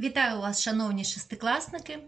Вітаю вас, шановні шестикласники.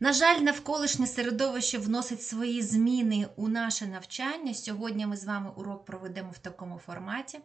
На жаль, навколишнє середовище вносить свої зміни у наше навчання. Сьогодні ми з вами урок проведемо в такому форматі.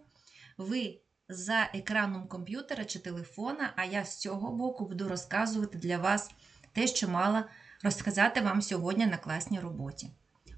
Ви за екраном комп'ютера чи телефона, а я з цього боку буду розказувати для вас те, що мала розказати вам сьогодні на класній роботі.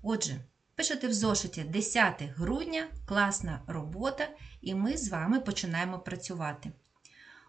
Отже, пишете в зошиті 10 грудня, класна робота, і ми з вами починаємо працювати.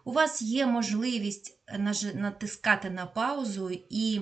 У вас є можливість натискати на паузу і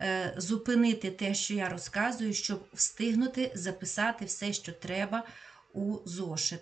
е, зупинити те, що я розказую, щоб встигнути записати все, що треба у зошит.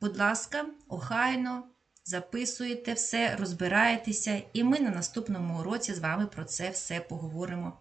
Будь ласка, охайно записуєте все, розбираєтеся, і ми на наступному уроці з вами про це все поговоримо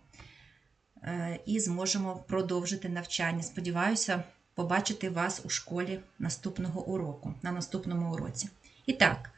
е, і зможемо продовжити навчання. Сподіваюся, побачити вас у школі наступного уроку, на наступному уроці. І так,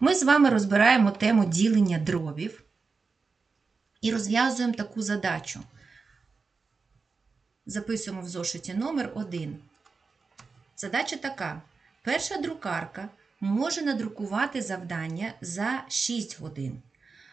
ми з вами розбираємо тему ділення дробів і розв'язуємо таку задачу. Записуємо в зошиті номер 1. Задача така: перша друкарка може надрукувати завдання за 6 годин,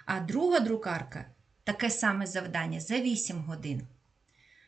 а друга друкарка таке саме завдання за 8 годин.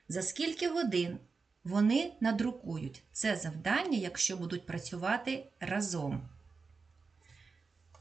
За скільки годин вони надрукують це завдання, якщо будуть працювати разом?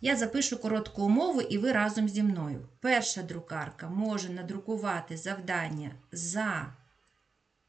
Я запишу коротку умову, і ви разом зі мною. Перша друкарка може надрукувати завдання за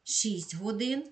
6 годин.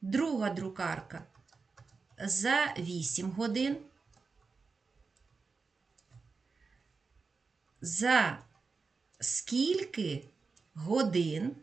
Друга друкарка за 8 годин. За скільки годин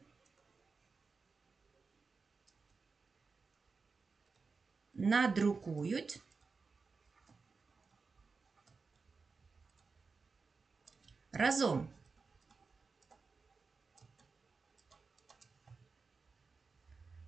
надрукують разом.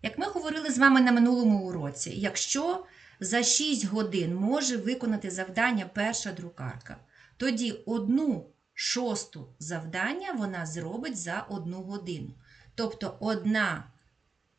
Як ми говорили з вами на минулому уроці, якщо за 6 годин може виконати завдання перша друкарка, тоді одну шосту завдання вона зробить за одну годину. Тобто одна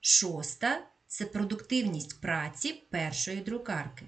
шоста це продуктивність праці першої друкарки.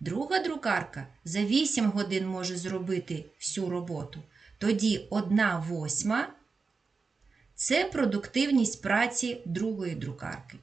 Друга друкарка за 8 годин може зробити всю роботу. Тоді 1 восьма це продуктивність праці другої друкарки.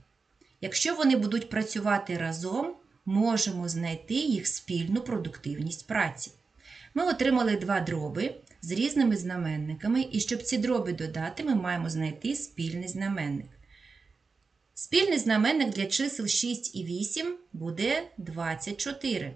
Якщо вони будуть працювати разом, можемо знайти їх спільну продуктивність праці. Ми отримали два дроби з різними знаменниками, і щоб ці дроби додати, ми маємо знайти спільний знаменник. Спільний знаменник для чисел 6 і 8 буде 24.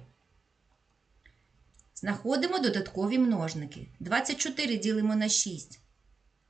Знаходимо додаткові множники. 24 ділимо на 6.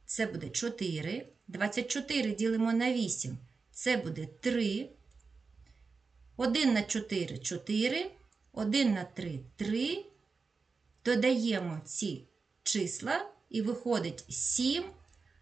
Це буде 4. 24 ділимо на 8. Це буде 3. 1 на 4 4. 1 на 3 3. Додаємо ці числа і виходить 7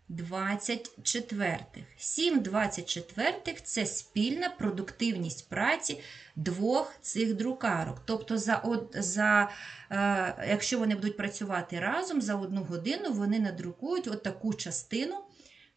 24. 7 24 це спільна продуктивність праці двох цих друкарок. Тобто, за, за, е, якщо вони будуть працювати разом, за одну годину вони надрукують от таку частину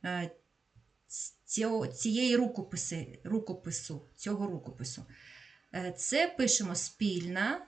е, цього, цієї рукописи, рукопису, цього рукопису. Е, Це пишемо спільна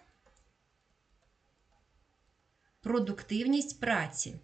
продуктивність праці.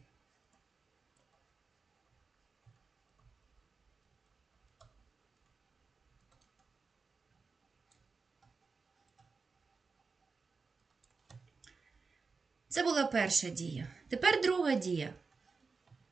Це була перша дія. Тепер друга дія.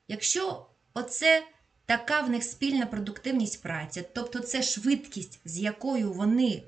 Якщо оце така в них спільна продуктивність праці, тобто це швидкість, з якою вони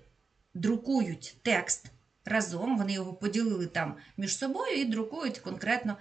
друкують текст разом, вони його поділили там між собою і друкують конкретно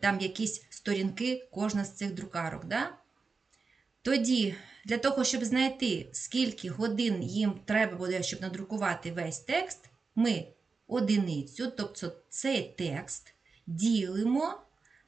там якісь сторінки кожна з цих друкарок. Да? Тоді, для того, щоб знайти, скільки годин їм треба буде, щоб надрукувати весь текст, ми одиницю, тобто цей текст, ділимо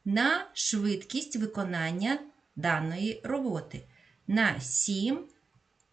на швидкість виконання даної роботи на 7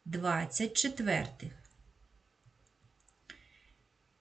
24.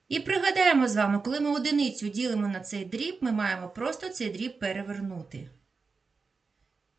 І пригадаємо з вами, коли ми одиницю ділимо на цей дріб, ми маємо просто цей дріб перевернути.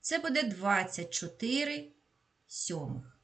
Це буде 24 сьомих.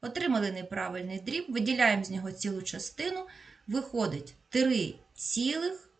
Отримали неправильний дріб, виділяємо з нього цілу частину, виходить 3 цілих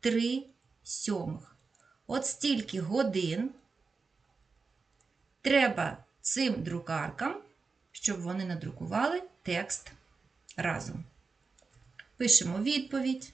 3 сьомих. От стільки годин треба цим друкаркам, щоб вони надрукували текст разом. Пишемо відповідь.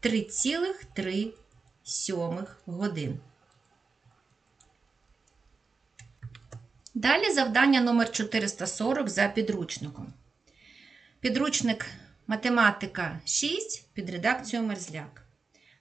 Три цілих три сьомих годин. Далі завдання номер 440 за підручником. Підручник математика 6 під редакцією Мерзляк.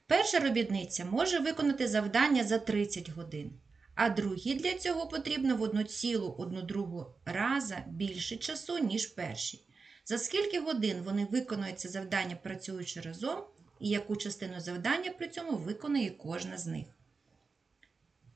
Перша робітниця може виконати завдання за 30 годин, а другій для цього потрібно в 1,1 раза більше часу, ніж першій. За скільки годин вони виконують це завдання працюючи разом, і яку частину завдання при цьому виконує кожна з них.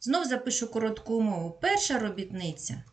Знов запишу коротку умову. Перша робітниця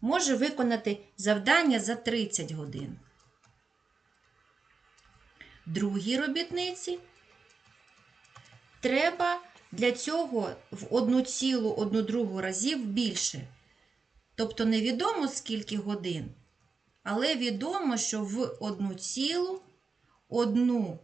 може виконати завдання за 30 годин. Другій робітниці треба для цього в 1,1 разів більше. Тобто невідомо скільки годин, але відомо, що в 1,1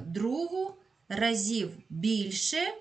другу разів більше,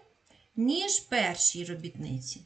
ніж першій робітниці.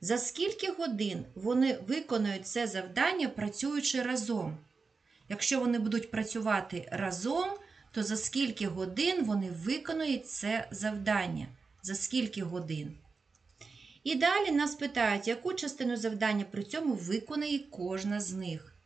За скільки годин вони виконують це завдання, працюючи разом? Якщо вони будуть працювати разом, то за скільки годин вони виконують це завдання? За скільки годин? І далі нас питають, яку частину завдання при цьому виконає кожна з них.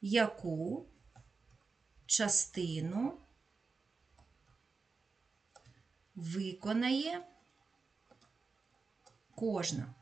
Яку частину виконає кожна?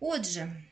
Отже,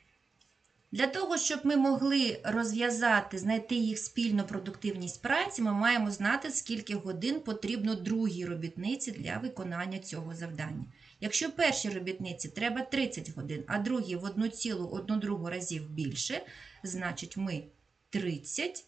для того, щоб ми могли розв'язати, знайти їх спільну продуктивність праці, ми маємо знати, скільки годин потрібно другій робітниці для виконання цього завдання. Якщо першій робітниці треба 30 годин, а другій в 1,1 разів більше, значить ми 30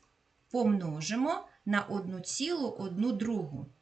помножимо на 1,1 другу.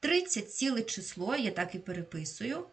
30 ціле число, я так і переписую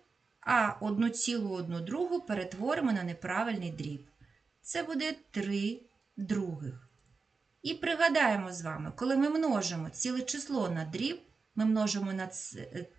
а 1,1 другу перетворимо на неправильний дріб. Це буде 3 других. І пригадаємо з вами, коли ми множимо ціле число на дріб, ми множимо на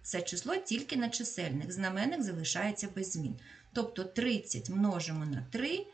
це число тільки на чисельник. Знаменник залишається без змін. Тобто 30 множимо на 3,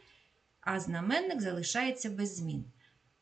а знаменник залишається без змін.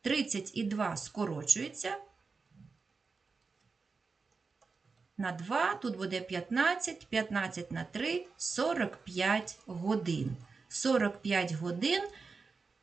30 і 2 скорочуються. на 2, тут буде 15, 15 на 3, 45 годин. 45 годин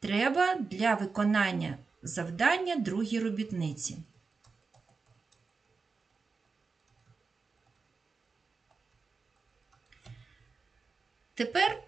треба для виконання завдання другій робітниці. Тепер,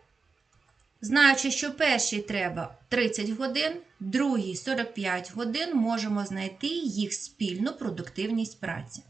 знаючи, що першій треба 30 годин, другій 45 годин, можемо знайти їх спільну продуктивність праці.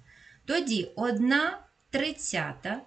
Тоді 1 тридцята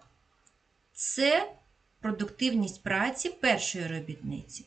це продуктивність праці першої робітниці.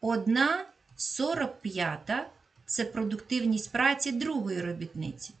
1 45 це продуктивність праці другої робітниці.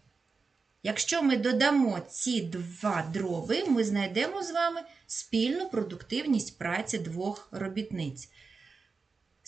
Якщо ми додамо ці два дроби, ми знайдемо з вами спільну продуктивність праці двох робітниць.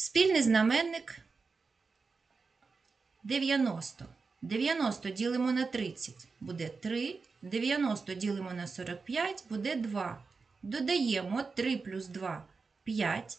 Спільний знаменник 90. 90 ділимо на 30, буде 3. 90 ділимо на 45, буде 2. Додаємо 3 плюс 2 5.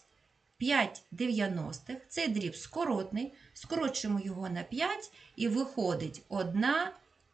5 90 Цей дріб скоротний. Скорочуємо його на 5 і виходить 1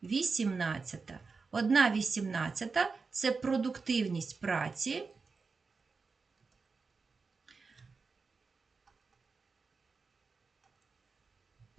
18. 1 18 це продуктивність праці.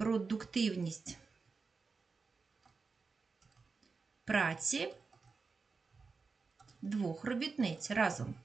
Продуктивність праці двох робітниць разом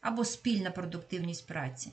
або спільна продуктивність праці.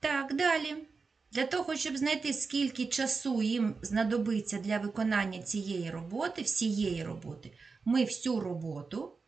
Так, далі. Для того, щоб знайти, скільки часу їм знадобиться для виконання цієї роботи, всієї роботи, ми всю роботу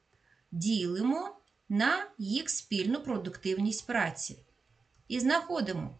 ділимо на їх спільну продуктивність праці. І знаходимо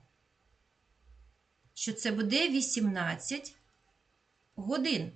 що це буде 18 годин.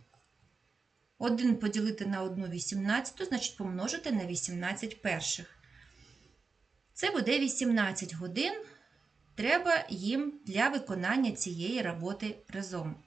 1 поділити на 1 18, значить помножити на 18 перших. Це буде 18 годин. Треба їм для виконання цієї роботи разом.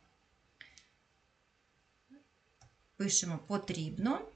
Пишемо потрібно.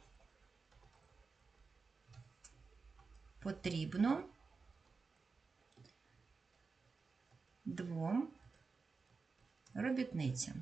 Потрібно двом робітницям.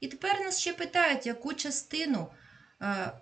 І тепер нас ще питають, яку частину е,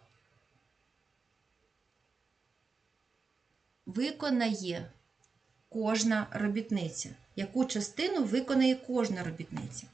виконає кожна робітниця. Яку частину виконає кожна робітниця?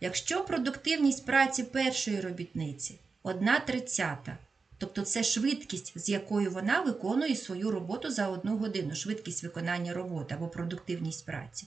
Якщо продуктивність праці першої робітниці 1 тридцята, тобто це швидкість, з якою вона виконує свою роботу за одну годину, швидкість виконання роботи або продуктивність праці.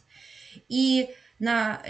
І на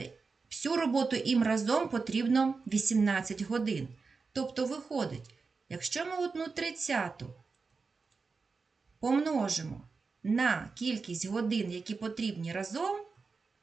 всю роботу їм разом потрібно 18 годин. Тобто виходить, якщо ми одну тридцяту помножимо на кількість годин, які потрібні разом,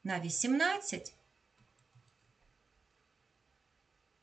на 18,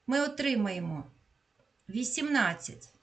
ми отримаємо 18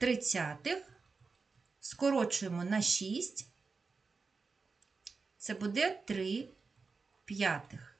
тридцятих, скорочуємо на 6, це буде 3 п'ятих.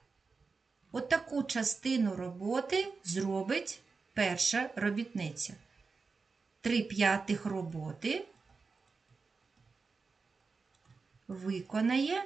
От частину роботи зробить перша робітниця. 3 п'ятих роботи виконає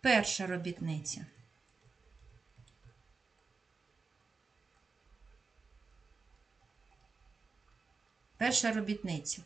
перша робітниця. Перша робітниця.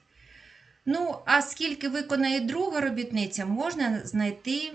Ну, а скільки виконає друга робітниця, можна знайти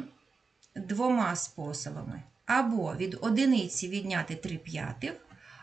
двома способами. Або від одиниці відняти 3 п'ятих,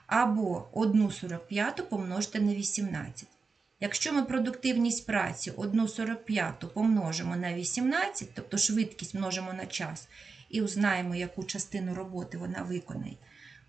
або 1 45 помножити на 18. Якщо ми продуктивність праці 1 45 помножимо на 18, тобто швидкість множимо на час, і узнаємо, яку частину роботи вона виконає,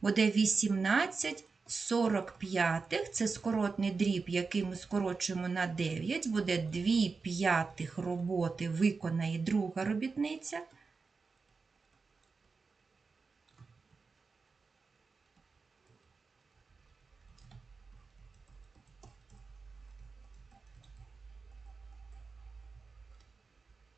буде 18 45, це скоротний дріб, який ми скорочуємо на 9, буде 2 п'ятих роботи виконає друга робітниця.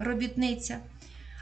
робітниця.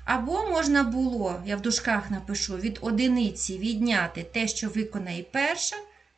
Або можна було, я в дужках напишу, від одиниці відняти те, що виконає перша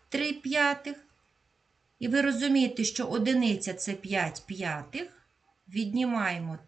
3 п'ятих. І ви розумієте, що одиниця це 5 п'ятих. Віднімаємо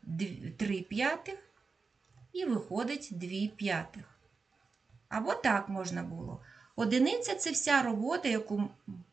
3 п'ятих і виходить 2 п'ятих. Або так можна було. Одиниця це вся робота, яку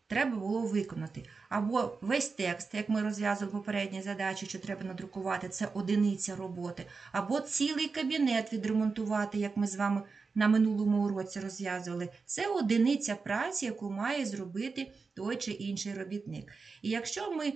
треба було виконати. Або весь текст, як ми розв'язували попередні задачі, що треба надрукувати, це одиниця роботи, або цілий кабінет відремонтувати, як ми з вами на минулому уроці розв'язували. Це одиниця праці, яку має зробити той чи інший робітник. І якщо ми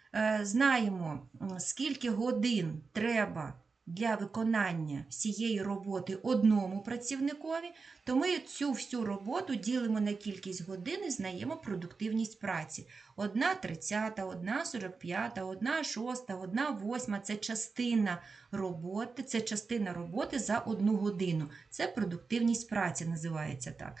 е, знаємо, скільки годин треба для виконання всієї роботи одному працівникові, то ми цю всю роботу ділимо на кількість годин і знаємо продуктивність праці. Одна тридцята, одна сорок п'ята, одна шоста, одна восьма це частина роботи, це частина роботи за одну годину. Це продуктивність праці називається так.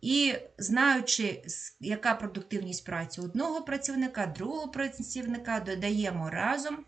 І знаючи, яка продуктивність праці одного працівника, другого працівника, додаємо разом.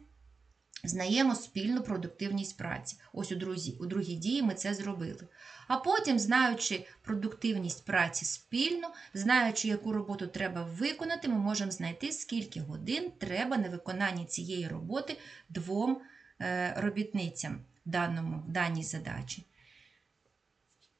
Знаємо спільну продуктивність праці. Ось у другій, у другій дії ми це зробили. А потім, знаючи продуктивність праці спільно, знаючи, яку роботу треба виконати, ми можемо знайти, скільки годин треба на виконання цієї роботи двом е, робітницям даному, даній задачі.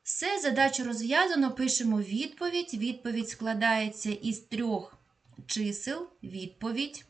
Все, задачу розв'язано, пишемо відповідь. Відповідь складається із трьох чисел. Відповідь.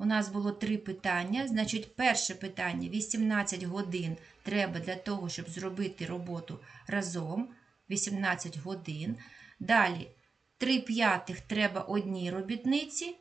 У нас було три питання. Значить, перше питання 18 годин треба для того, щоб зробити роботу разом. 18 годин. Далі 3 п'ятих треба одній робітниці.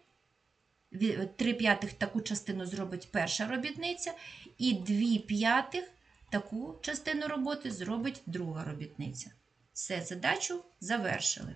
3 п'ятих таку частину зробить перша робітниця. І 2 п'ятих таку частину роботи зробить друга робітниця. Все, задачу завершили.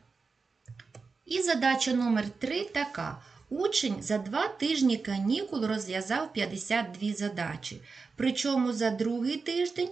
І задача номер 3 така. Учень за два тижні канікул розв'язав 52 задачі. Причому за другий тиждень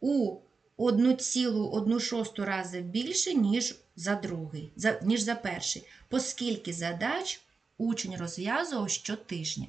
у 1,1 рази більше, ніж за другий, за, ніж за перший, оскільки задач учень розв'язував щотижня.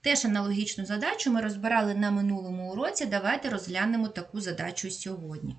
Теж аналогічну задачу ми розбирали на минулому уроці. Давайте розглянемо таку задачу сьогодні.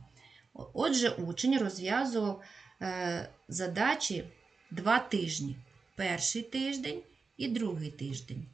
Отже, учень розв'язував е, задачі два тижні. Перший тиждень і другий тиждень.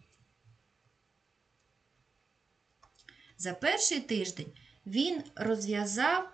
За перший тиждень він розв'язав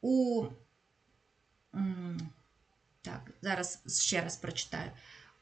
у. Так, зараз ще раз прочитаю.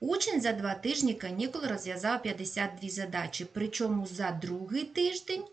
Учень за два тижні канікул розв'язав 52 задачі, причому за другий тиждень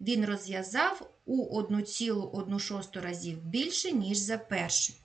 він розв'язав у 1,1 разів більше, ніж за перший.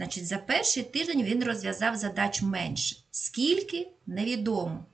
Значить, за перший тиждень він розв'язав задач менше. Скільки невідомо.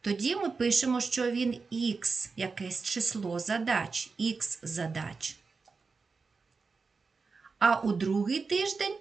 Тоді ми пишемо, що він Х, якесь число задач, Х задач. А у другий тиждень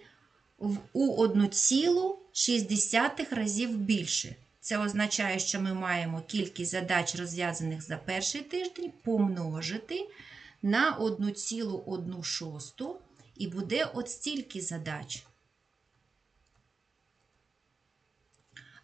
у 1,6 разів більше. Це означає, що ми маємо кількість задач, розв'язаних за перший тиждень, помножити на 1,1 і буде от стільки задач.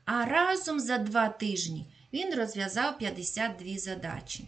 А разом за два тижні він розв'язав 52 задачі.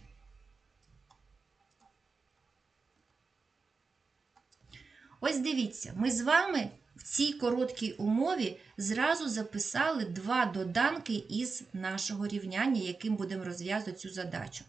Ось дивіться, ми з вами в цій короткій умові зразу записали два доданки із нашого рівняння, яким будемо розв'язувати цю задачу.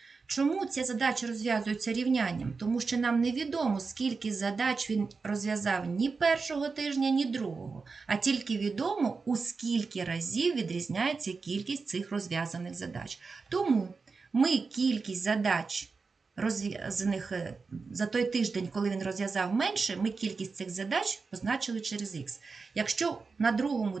Чому ця задача розв'язується рівнянням? Тому що нам невідомо, скільки задач він розв'язав ні першого тижня, ні другого, а тільки відомо, у скільки разів відрізняється кількість цих розв'язаних задач. Тому ми кількість задач розв'язаних е, за той тиждень, коли він розв'язав менше, ми кількість цих задач позначили через х. Якщо на другому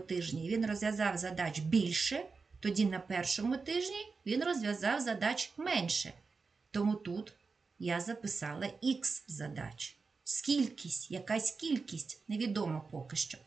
тижні він розв'язав задач більше, тоді на першому тижні він розв'язав задач менше. Тому тут я записала х задач. Скількість, якась кількість, невідомо поки що.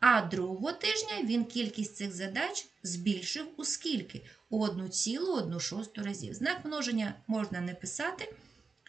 А другого тижня він кількість цих задач збільшив у скільки? У 1,1 разів. Знак множення можна не писати,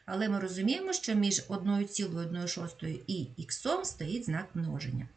але ми розуміємо, що між 1,1 і х стоїть знак множення.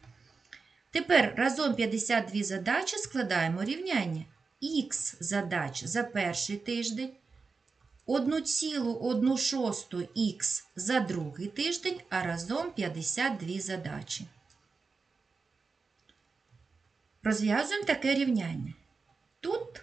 Тепер разом 52 задачі складаємо рівняння. Х задач за перший тиждень, 1,1 х за другий тиждень, а разом 52 задачі. Розв'язуємо таке рівняння. Тут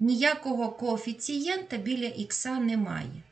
ніякого коефіцієнта біля х немає.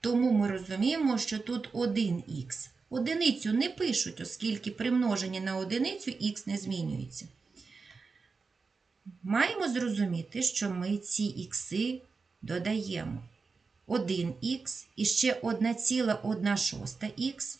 Тому ми розуміємо, що тут 1х. Одиницю не пишуть, оскільки при множенні на одиницю х не змінюється. Маємо зрозуміти, що ми ці ікси додаємо 1х і ще 1,1 х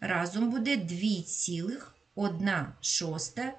разом буде 2,1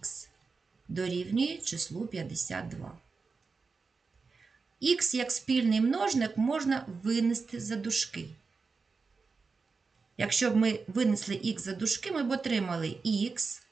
х дорівнює числу 52. Х як спільний множник можна винести за дужки. Якщо б ми винесли х за дужки, ми б отримали х,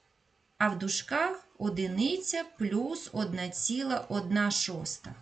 а в дужках одиниця плюс 1,1 шоста.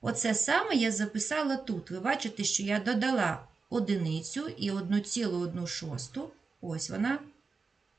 Оце саме я записала тут. Ви бачите, що я додала одиницю і 1,1 шосту. Ось вона.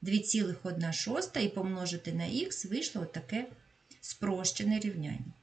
2,1 шоста і помножити на х вийшло таке спрощене рівняння.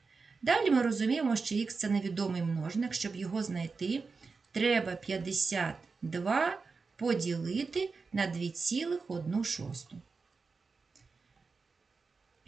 Далі ми розуміємо, що х це невідомий множник. Щоб його знайти, треба 52 поділити на 2,1 шосту.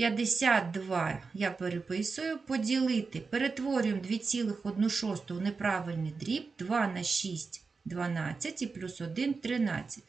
52 я переписую, поділити, перетворюємо 2,1 шосту в неправильний дріб, 2 на 6 12 і плюс 1 13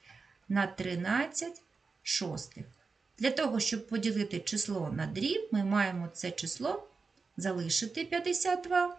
на 13 шостих. Для того, щоб поділити число на дріб, ми маємо це число залишити 52.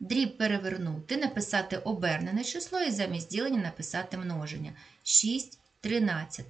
Дріб перевернути, написати обернене число і замість ділення написати множення 6 13.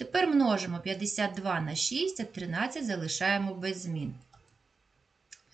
Тепер множимо 52 на 6, а 13 залишаємо без змін.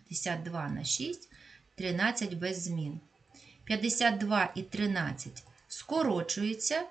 52 на 6, 13 без змін. 52 і 13 скорочується.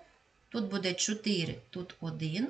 Тут буде 4, тут 1.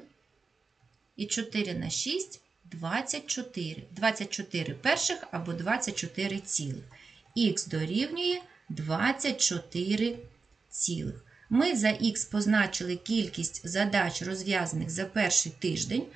і 4 на 6 24. 24 перших або 24 цілих. Х дорівнює 24 цілих. Ми за х позначили кількість задач, розв'язаних за перший тиждень,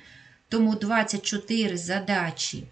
тому 24 задачі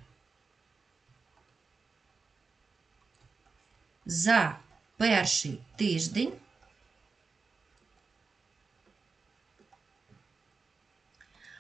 за перший тиждень.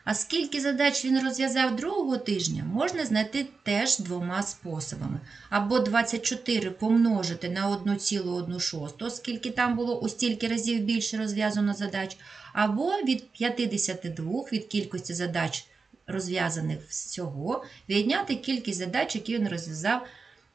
А скільки задач він розв'язав другого тижня, можна знайти теж двома способами. Або 24 помножити на 1,1 оскільки там було у стільки разів більше розв'язано задач, або від 52 від кількості задач, розв'язаних всього, відняти кількість задач, які він розв'язав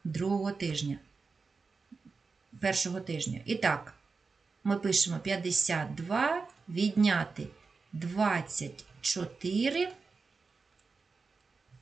другого тижня. Першого тижня. І так, ми пишемо 52 відняти 24.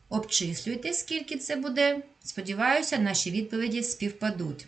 Обчислюйте, скільки це буде. Сподіваюся, наші відповіді співпадуть.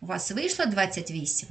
У вас вийшло 28?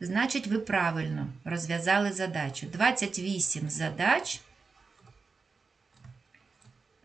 Значить, ви правильно розв'язали задачу. 28 задач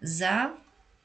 за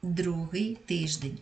другий тиждень.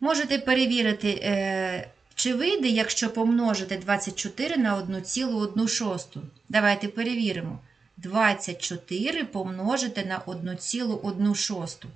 Можете перевірити, е, чи вийде, якщо помножити 24 на 1,1 шосту. Давайте перевіримо. 24 помножити на 1,1 шосту.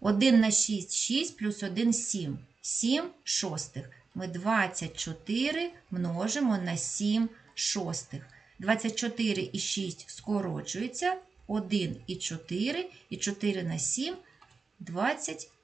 1 на 6 6 плюс 1 7. 7 шостих. Ми 24 множимо на 7 шостих. 24 і 6 скорочується. 1 і 4, і 4 на 7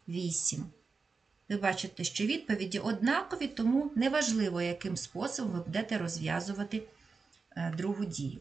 28. Ви бачите, що відповіді однакові, тому неважливо, яким способом ви будете розв'язувати е, другу дію.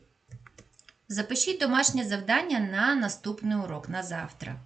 Запишіть домашнє завдання на наступний урок на завтра.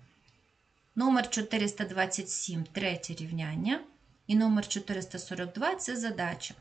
Номер 427 третє рівняння. І номер 442 це задача.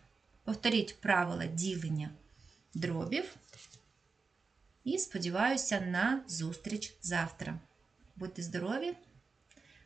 Повторіть правила ділення дробів. І сподіваюся на зустріч завтра. Будьте здорові!